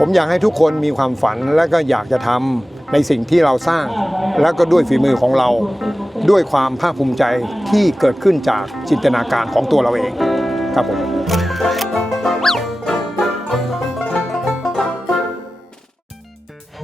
ผมอยากให้ทุกคนมีความฝันและก็อยากจะทำในสิ่งที่เราสร้าง แล้วก็ด้วยฝีมือของเรา ด้วยความภาคภูมิใจที่เกิดขึ้นจากจินตนาการของตัวเราเองครับผม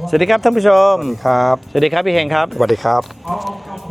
สวัสดีครับท่านผู้ชม ครับ สวัสดีครับพี่เฮงครับ สวัสดีครับ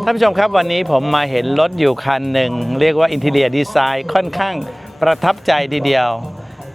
ท่านผู้ชมครับวันนี้ผมมาเห็นรถอยู่คันหนึ่ง เรียกว่าอินเท i รียดีไซน์ค่อนข้างประทับใจทีเดียว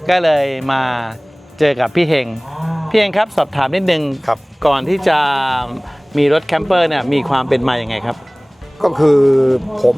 ก็เลยมา เจอกับพี่เฮงพี่เฮงครับสอบถามนิดนึงครับก่อนที่จะมีรถแคมเปอร์เนี่ยมีความเป็นมาอย่างไงครับ ก็คือผม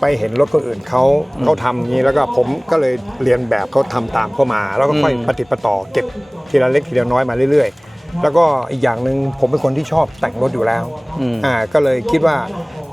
ไปเห็นรถคนอื่นเขาเขาทำอย่างนี้แล้วก็ผมก็เลยเรียนแบบเขาทำตามเข้ามา แล้วก็ค่อยอืมปฏิดประต่อเก็บทีละเล็กทีละน้อยมาเรื่อย ๆ แล้วก็อีกอย่างหนึ่งผมเป็นคนที่ชอบแต่งรถอยู่แล้วอืมอ่าก็เลยคิดว่า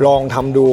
ลองทำดู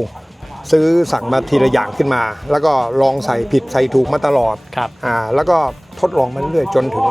ซื้อสั่งมาทีละอย่างขึ้นมา แล้วก็ลองใส่ผิดใส่ถูกมาตลอดครับอ่าแล้วก็ทดลองมาเรื่อยๆจนถึง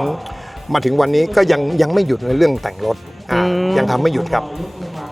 มาถึงวันนี้ก็ยังยังไม่หยุดในเรื่องแต่งรถอ่าอืมยังทำไม่หยุดครับ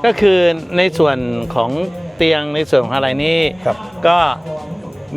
ก็คือในส่วนของเตียงในส่วนของอะไรนี่ครับก็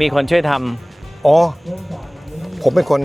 มีคนช่วยทำอ๋อผมเป็นคน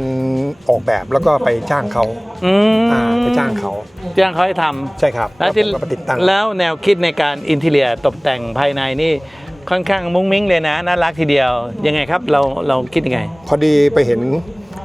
ออกแบบแล้วก็ไปจ้างเขาอืมอ่าไปจ้างเขา จ้างเขาให้ทำใช่ครับ แล้วผมที่ก็ไปติดตั้งแล้วแนวคิดในการอินเท i รียตกแต่งภายในนี่ ค่อนข้างมุ้งมิ้งเลยนะน่ารักทีเดียว ยังไงครับเราเราคิดยังไง พอดีไปเห็น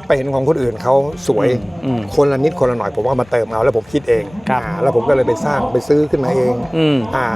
ไปเห็นของคนอื่นเขาสวยอืมคนละนิดคนละหน่อยผมก็มาเติมเอาแล้วผมคิดเองครับอ่าแล้วผมก็เลยไปสร้างไปซื้อขึ้นมาเองอืม อ่า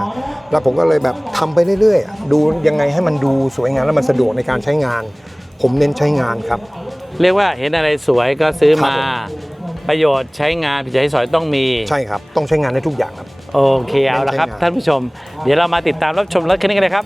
แล้วผมก็เลยแบบทำไปเรื่อยๆอะดูยังไงให้มันดูสวยงามแล้วมันสะดวกในการใช้งาน ผมเน้นใช้งานครับ เรียกว่าเห็นอะไรสวยก็ซื้อมา ครับประโยชน์ใช้งานใช้สอยต้องมี ใช่ครับ ต้องใช้งานได้ทุกอย่างครับ โอเคเอาละครับใช้งานท่านผู้ชม เดี๋ยวเรามาติดตามรับชมรถคันนี้กันเลยครับ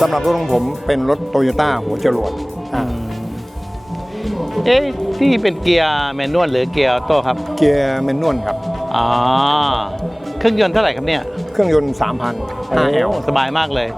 สำหรับรถของผมเป็นรถโตโยต้าหัวจรวดอ่าเอ๊ะที่เป็นเกียร์แมนนวลหรือเกียร์ออโต้ครับ เกียร์แมนนวลครับ อ๋อเครื่องยนต์เท่าไหร่ครับเนี่ย เครื่องยนต์ 3,000 5L โอ้สบายมากเลย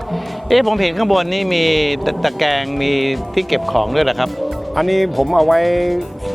เอ๊ะผมเห็นข้างบนนี่มีตะตะแกรงมีที่เก็บของด้วยเหรอครับ อันนี้ผมเอาไว้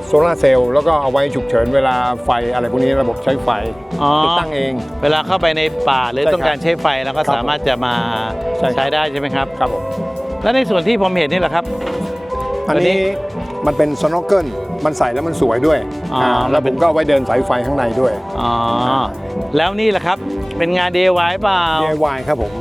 โซลาร์เซลล์แล้วก็เอาไว้ฉุกเฉินเวลาไฟอะไรพวกนี้ระบบใช้ไฟอ๋อติดตั้งเอง เวลาเข้าไปในป่าหรือใช่ครับต้องการใช้ไฟเราก็ครับสามารถจะมาใช่ครับใช้ได้ใช่ไหมครับครับผมแล้วในส่วนที่ผมเห็นนี่แหละครับ อันอันนี้นี้ มันเป็นสโนว์เกิลมันใส่แล้วมันสวยด้วยอ๋ออ่าแล้วผมก็เอาไว้เดินสายไฟข้างในด้วย อ๋อ แล้วนี่แหละครับ เป็นงาน DIY เปล่า DIY ครับผม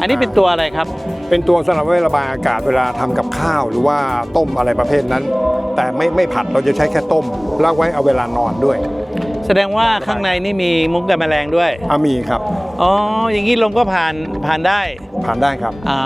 อันนี้เป็นตัวอะไรครับ เป็นตัวสำหรับไว้ระบายอากาศเวลาทำกับข้าวหรือว่าต้มอะไรประเภทนั้น แต่ไม่ไม่ผัดเราจะใช้แค่ต้มแล้วไว้เอาเวลานอนด้วยแสดงว่าข้างในนี่มีมุกกันแมลงด้วย อามีครับ อ๋อ อย่างนี้ลมก็ผ่านผ่านได้ ผ่านได้ครับอ่า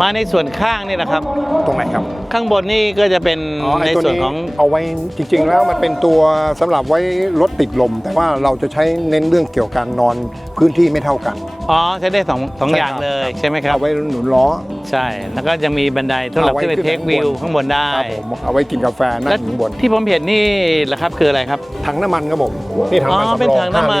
มาในส่วนข้างนี่นะครับ ตรงไหนครับข้างบนนี่ก็จะเป็นอ๋อไอ้ในตัวส่วนนี้ของเอาไว้จริง ๆ แล้วมันเป็นตัวสำหรับไว้รถติดลม แต่ว่าเราจะใช้เน้นเรื่องเกี่ยวกับการนอนพื้นที่ไม่เท่ากัน อ๋อใช้ได้สองสองใช่อย่างครับเลยใช่ไหมครับเอาไว้หนุนล้อ ใช่แล้วก็ยังมีบันไดสำหรับเอาไว้ขึ้นไปขึ้นเทคข้างบนวิวข้างบนได้ครับผมเอาไว้กินกาแฟนั่และงอยู่ข้างบน ที่ผมเห็นนี่แหละครับคืออะไรครับถังน้ำมันครับผมนี่ถังอ๋อน้ำมันเป็นสำรองถังน้ำมั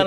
น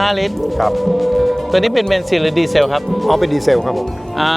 ห้าลิตรครับผม5ลิตรครับ ตัวนี้เป็นเบนซินหรือดีเซลครับ เอาเป็นดีเซลครับผม อ่า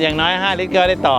อย่างน้อย 5 ลิตรก็ได้ต่อ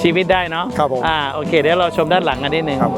ชีวิตได้เนาะครับผม อ่าโอเค เดี๋ยวเราชมด้านหลังกันนิดนึงครับ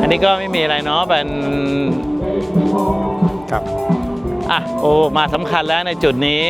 อันนี้ก็ไม่มีอะไรเนาะเป็น ครับ อะโอ้มาสำคัญแล้วในจุดนี้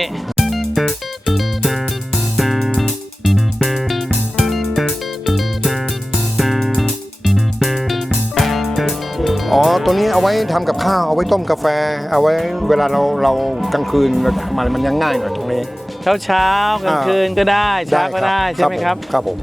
ตัวนี้เอาไว้ทำกับข้าวเอาไว้ต้มกาแฟ เอาไว้เวลาเราเรากลางคืนเราจะมันมันยังง่ายหน่อยตรงนี้ เช้าเช้ากลางคืนก็ได้เช้าก็ได้ใช่ไหมครับครับผม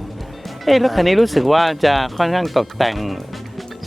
เอ๊ะรถคันนี้รู้สึกว่าจะค่อนข้างตกแต่ง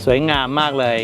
สวยงามมากเลย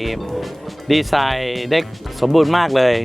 ดีไซน์ได้สมบูรณ์มากเลย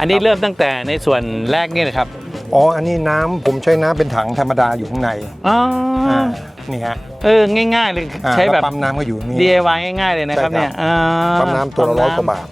อันนี้เริ่มตั้งแต่ในส่วนแรกนี่นะครับอ๋ออันนี้น้ำผมใช้น้ำเป็นถังธรรมดาอยู่ข้างในอ๋อออ่านี่ฮะ เออง่ายๆเลยอ่าใช้แบบ ล้วปั๊มน้ำก็อยู่นี่ DIY ง่ายๆเลยนะครับใช่ครับ เนี่ยอ่าปั๊มน้ำตัวละร้อยกว่าบาท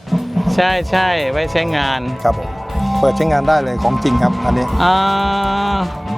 ใช่ใช่ไว้ใช้งานครับผมเปิดใช้งานได้เลยของจริงครับอันนี้อ่า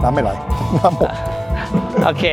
น้ำไม่ไหล น้ำหมด โอเค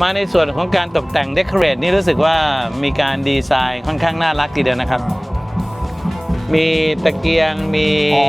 มาในส่วนของการตกแต่งเดคอเรทนี่รู้สึกว่ามีการดีไซน์ค่อนข้างน่ารักทีเดียวนะครับ มีตะเกียงมีอ๋อ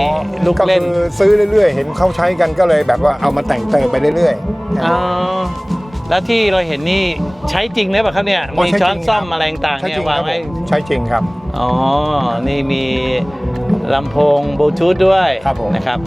ลูกก็เล่นคือซื้อเรื่อยๆ เห็นเขาใช้กันก็เลยแบบว่าเอามาแต่งเติมไปเรื่อยๆอ๋อ แล้วที่เราเห็นนี่ใช้จริงเลยป่ะครับเนี่ยอ๋อมีใช้จริงช้อนซ่อมครับอะไรต่างๆใช่เนี่จยริงวางครับไว้ผมใช่จริงครับอ๋อ นี่มีลำโพงบลูทูธด้วยครับผมนะครับ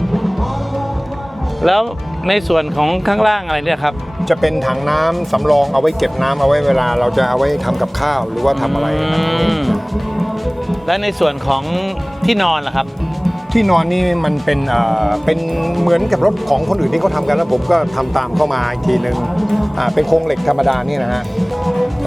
แล้วในส่วนของข้างล่างอะไรเนี่ยครับ จะเป็นถังน้ำสำรองเอาไว้เก็บน้ำเอาไว้เวลา เราจะเอาไว้ทำกับข้าวหรือว่าทำอะไรนะอืมและในส่วนของที่นอนล่ะครับ ที่นอนนี่มันเป็นเอ่อเป็นเหมือนกับรถของคนอื่นที่เขาทำกันแล้วผมก็ทำตามเข้ามาอีกทีหนึ่งอ่าเป็นโครงเหล็กธรรมดานี่นะฮะ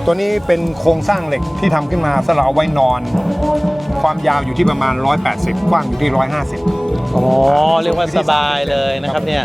ตัวนี้เป็นโครงสร้างเหล็กที่ทำขึ้นมาสำหรับเอาไว้นอน ความยาวอยู่ที่ประมาณ 180 กว้างอยู่ที่150อ๋อเรียกว่าสบายเลยนะครับเนี่ย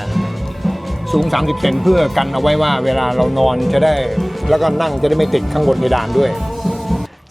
สูง 30 เซนเพื่อกันเอาไว้ว่าเวลาเรานอนจะได้ แล้วก็นั่งจะได้ไม่ติดข้างบนเพดานด้วย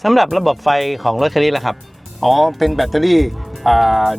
สำหรับระบบไฟของรถคันนี้ล่ะครับ อ๋อ เป็นแบตเตอรี่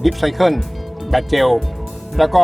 ดิฟไซเคิลแบตเจล แล้วก็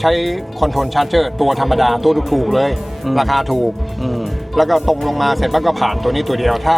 ใช้คอนโทรลชาร์จเจอร์ตัวธรรมดาตัวถูกๆเลย อืม ราคาถูก อืม แล้วก็ตรงลงมาเสร็จแล้วก็ผ่านตัวนี้ตัวเดียวถ้า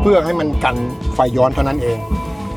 เพื่อให้มันกันไฟย้อนเท่านั้นเอง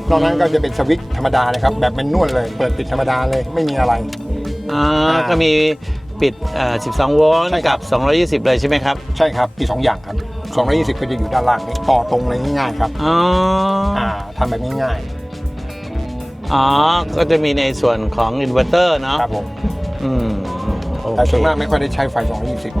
นอกนั้นก็จะเป็นสวิตช์ธรรมดาเลยครับ แบบเป็นนวดเลย เปิดปิดธรรมดาเลยไม่มีอะไร อ่าอ่าก็มี ปิดเอ่อ12 โวลต์ใช่ครักับ บ 220 เลยใช่ไหมครับ ใช่ครับมีสองอย่างครับ 220 ก็จะอยู่ด้านล่างนี้ต่อตรงเลยง่ายๆครับ อ๋ออ่าทำแบบง่ายอ๋อ ก็จะมีในส่วนของอินเวอร์เตอร์เนาะๆครับผมอืมโอแต่เคส่วนมากไม่ค่อยได้ใช้ไฟ 220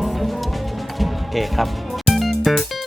โอเคครับเดี๋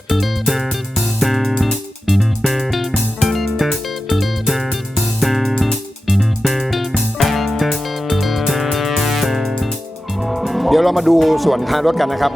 มาดูส่วนท้ายรถกันนะครับ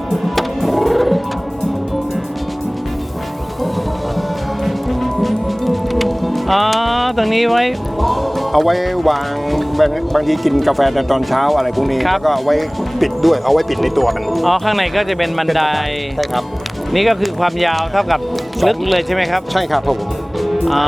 อ๋อตรงนี้ไว้ เอาไว้วางบางบางทีกินกาแฟตอนเช้าอะไรพวกนี้ ครับ แล้วก็เอาไว้ปิดด้วยเอาไว้ปิดในตัวมันอ๋อข้างในก็จะเป็นบันได ใช่ครับ นี่ก็คือความยาวเท่ากับลึกเลยใช่ไหมครับ ใช่ครับผม อ๋อ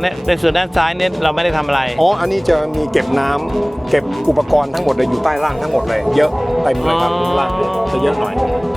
เนี่ยในส่วนด้านซ้ายเนี่ยเราไม่ได้ทำอะไร อ๋อ อันนี้จะมีเก็บน้ำเก็บอุปกรณ์ทั้งหมดเลยอยู่ใต้ล่างทั้งหมดเลย เยอะเต็มเลยครับอ๋อ ล่างเนี่ยจะเยอะหน่อย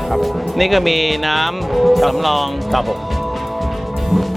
ครับผมนี่ก็มีน้ำสำรอง ครับผม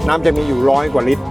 น้ำจะมีอยู่ร้อยกว่าลิตร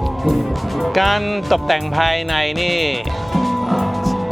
การตกแต่งภายในนี่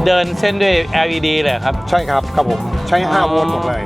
เดินเส้นด้วย LED เลยครับ ใช่ครับครับผมใช้ อ๋อ 5 โวลต์หมดเลย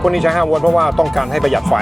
พวกนี้ใช้ 5 โวลต์เพราะว่าต้องการให้ประหยัดไฟ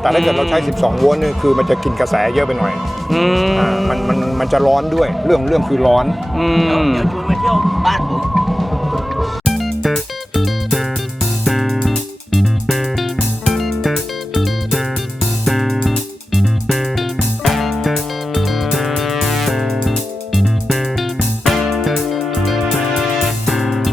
แต่ถ้าเกิดเราใช้ 12 โวลต์นี่คือมันจะกินกระแสเยอะไปหน่อยอือ่ามมันมันมันจะร้อนด้วยเรื่องเรื่องคือร้อน อืมเดี๋ยวชวนมาเที่ยวบ้านผ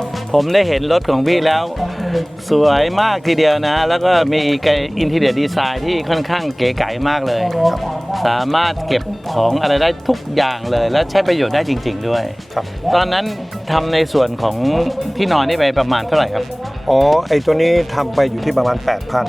มผมได้เห็นรถของพี่แล้ว สวยมากทีเดียวนะ แล้วก็มีอินทีเดียดีไซน์ที่ค่อนข้างเก๋ไก๋มากเลย สามารถเก็บของอะไรได้ทุกอย่างเลย และใช้ประโยชน์ได้จริง ๆ ด้วย ครับ ตอนนั้นทำในส่วนของที่นอนนี่ไปประมาณเท่าไหร่ครับ อ๋อ ไอตัวนี้ทำไปอยู่ที่ประมาณ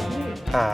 8,000อ่า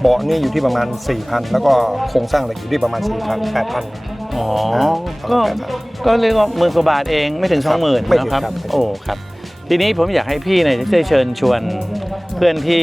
เบาะนี่อยู่ที่ประมาณ 4,000 แล้วก็โครงสร้างเหล็กอยู่ที่ประมาณ 4,000 8,000 อ๋ออ่าก็ประมาณ8,000ก็เรียกว่าหมื่นกว่าบาทเองไม่ถึงคสรัอบงหมื่นไม่ถึงนะครับครับ โอ้ ครับ ทีนี้ผมอยากให้พี่เนี่ยได้เชิญชวนเพื่อนที่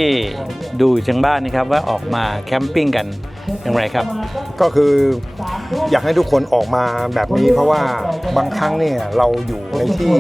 ดูอยู่ทางบ้านนะครับว่าออกมาแคมปิ้งกันอย่างไรครับ ก็คืออยากให้ทุกคนออกมาแบบนี้ เพราะว่าบางครั้งเนี่ยเราอยู่ในที่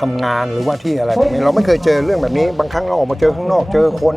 ทำงานหรือว่าที่อะไรแบบนี้เราไม่เคยเจอเรื่องแบบนี้ บางครั้งเราออกมาเจอข้างนอกเจอคน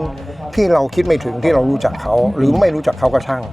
ที่เราคิดไม่ถึงที่เรารู้จักเขา หรือไม่รู้จักเขาก็ช่าง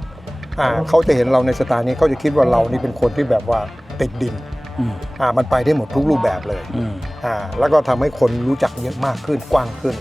อ่าเขาจะเห็นเราในสไตล์นี้เขาจะคิดว่าเรานี่เป็นคนที่แบบว่าติดดิน อืมอ่ามันไปได้หมดทุกรูปแบบเลยอืมอ่าแล้วก็ทำให้คนรู้จักเยอะมากขึ้นกว้างขึ้น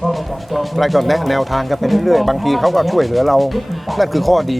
แล้วก็แนะแนวทางกันไปเรื่อยๆบางทีเขาก็ช่วยเหลือเรา นั่นคือข้อดี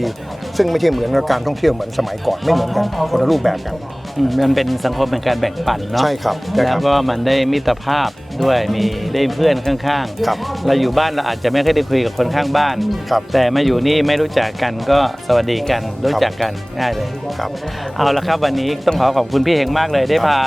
ซึ่งไม่ใช่เหมือนกับการท่องเที่ยวเหมือนสมัยก่อนไม่เหมือนกันคนละรูปแบบกันอืมมันเป็นสังคมเป็นการแบ่งปันเนาะใช่ครับใช่แล้ควรับก็มันได้มิตรภาพ ด้วยมีได้เพื่อนข้างครับ ๆ เราอยู่บ้านเราอาจจะไม่เคอยได้คุยกับคนข้างบ้าน ครับ แต่มาอยู่นี่ไม่รู้จักกันก็สวัสดีกันรู้จักกันง่ายเลย ครับ เอาละครับวันนี้ต้องขอขอบคุณพี่เฮงมากเลย ได้พา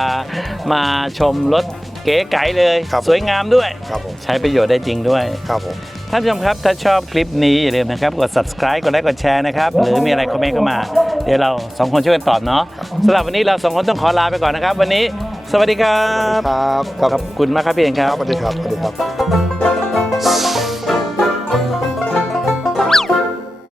มาชมรถเก๋ไก๋เลย ครับ สวยงามด้วย ครับผมใช้ประโยชน์ได้จริงด้วย ครับผม ท่านผู้ชมครับ ถ้าชอบคลิปนี้อย่าลืมนะครับ กด subscribe กดไลค์กดแชร์นะครับ หรือมีอะไรคอมเมนต์เข้ามา เดี๋ยวเราสองคนช่วยกันตอบเนาะสำหรับวันนี้เราสองคนต้องขอลาไปก่อนนะครับ วันนี้ สวัสดีครับ ครับ ครับขอบคุณมากครับพี่เองคครัรับบสวัสดีครับ สวัสดีครับ